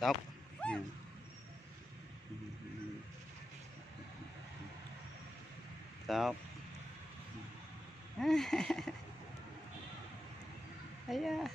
Yeah. Stop. ấy à.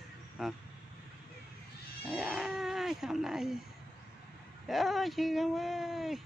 ấy không này ơi chị không ơi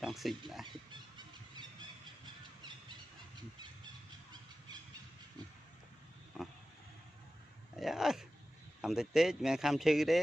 đang xịt lại តិចទេមានខាំឈឺទេ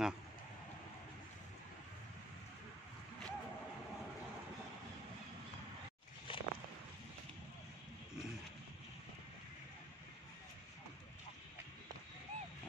អ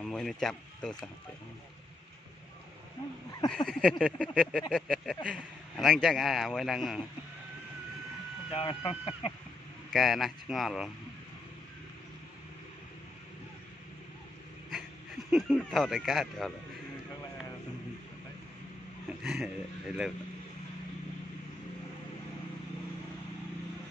ោះមួយនេះចាប់ទូរស័ព្ទ đang chắc à? Mới Chào. cái này ngon rồi. Thôi để cá rồi. Để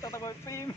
Tatagaw frame.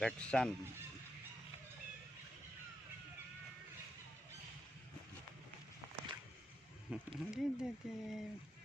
Rexan. Hindi, hindi.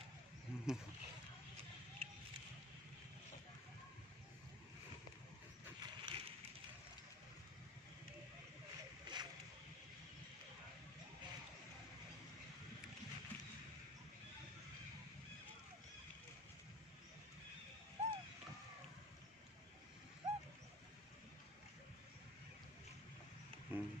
うん。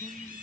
うん